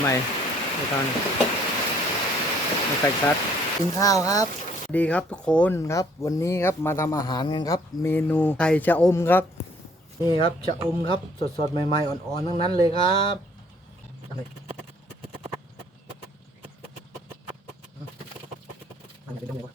ใหม่ไม่ตอนไม่ใส่ซัดกินข้าวครับดีครับทุกคนครับ วันนี้ครับมาทำอาหารกันครับ เมนูไข่ชะอมครับ นี่ครับชะอมครับ สดๆ ใหม่ๆ อ่อนๆ ทั้งนั้นเลยครับเอาเลยมันเป็นยังไงวะ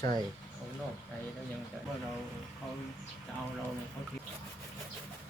ใช่ chào rồi này có chuyện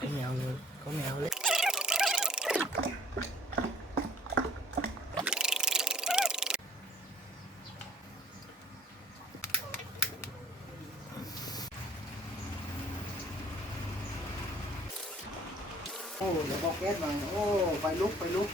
có mèo người có mèo đấy. Oh nó bọc két mà, ô, phải lúc, phải lúc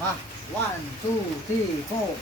Mà, one, two, three, four.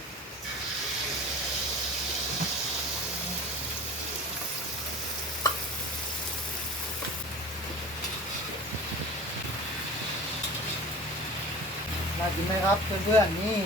น่ากินไหมครับเพื่อนๆนี่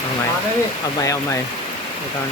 เอาใหม่มาไหมพี่เอาใหม่เอาใหม่ไม่ตอน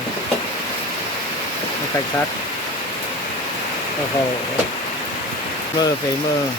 ไม่ใส่ซัดโอ้โหเมอร์เฟเมอร์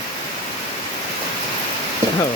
เออ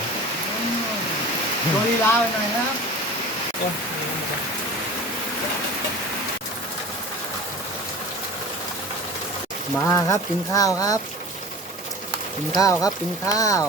โรยลาไปหน่อยนะครับ มาครับกินข้าวครับ กินข้าวครับกินข้าว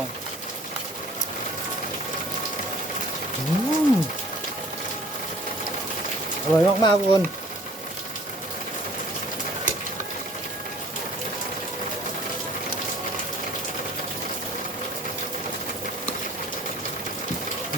อืมอร่อยมากๆทุกคน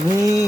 นี่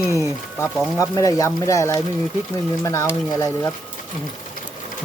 ปลาป๋องครับไม่ได้ยำไม่ได้อะไร ไม่มีพริกไม่มีมะนาวไม่มีอะไรเลยครับ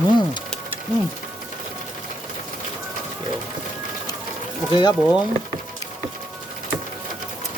อืมอืม โอเคครับผม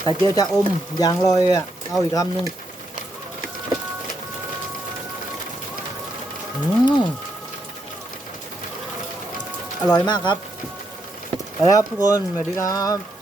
ไข่เจียวจะอมยางลอยอะ เอาอีกคำหนึ่งอืมอร่อยมากครับ ไปแล้วครับทุกคน สวัสดีครับ